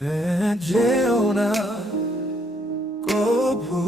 যেও না কভু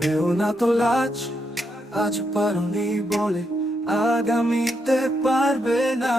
পেও না তো লাজ আজ পারনি বলে আগামীতে পারবে না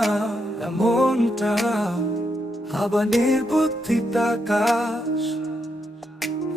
এমনটা আবার নির্বুদ্ধি তাকাশ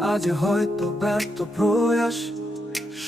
আজ হয়তো ব্যর্থ প্রয়াস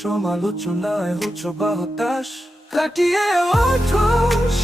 সমালোচনায় হচ্ছ বা হতাশ কাটিয়ে ওঠো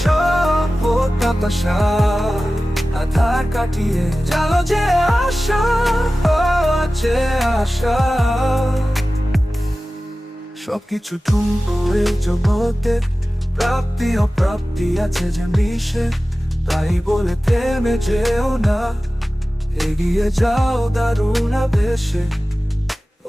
সব হতাশা আধার কাটিয়ে জানো যে আশা যে আশা। সবকিছু এই জগতে প্রাপ্তি অপ্রাপ্তি আছে যে মিশে, তাই বলে থেমে যেও না। এগিয়ে যাও দারুণ বেশে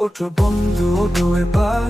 ওঠো বন্ধু, ওঠো এবার।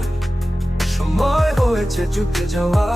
সময় হয়েছে যুদ্ধে যাওয়া।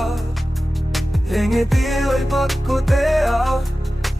ভেঙে দিয়ে ওই বাক্য দেয়া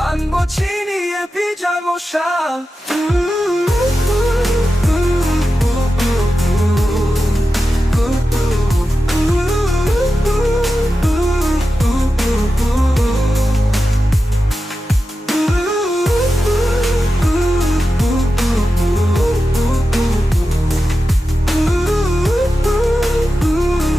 আনব ছিনিয়ে বিজয় মশা ভেঙে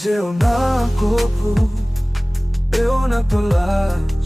যেও না কবু পেও না তো লাজ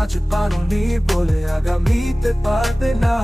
আজ পারনি বলে আগামীতে পারবে না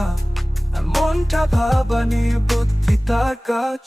মনটা ভাবানি বুদ্ধি তার কাজ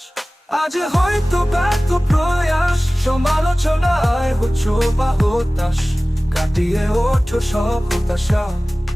আজ হয়তো ব্যর্থ প্রয়াস সমালোচনায় হচ্ছ বা হতাশ কাটিয়ে ওঠো সব হতাশা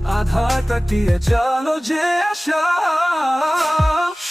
আধার কাটিয়ে জানো যে আশা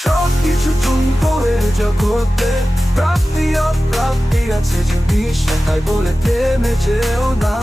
সব কিছু তুমি করে জগতে প্রাপ্তি অপ্রাপ্তি আছে যদি সেটাই বলে থেমে যেও না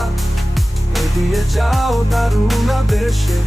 এগিয়ে যাও দারুণ বেশে।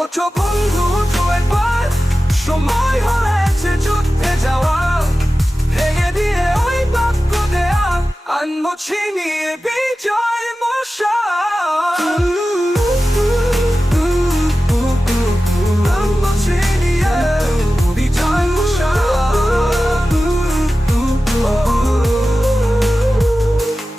ওঠো বন্ধু, ওঠো একবার, সময় হয়েছে যুদ্ধে যাওয়া। ভেঙে দিয়ে ওই বাক্য দেয়া, আনব ছিনিয়ে বিজয়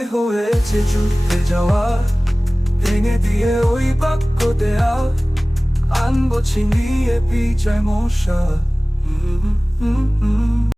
সময় হয়েছে যুদ্ধে যাওয়া ভেঙে দিয়ে ওই বাক্য দেয়া আনব ছিনিয়ে পিছায় মশা।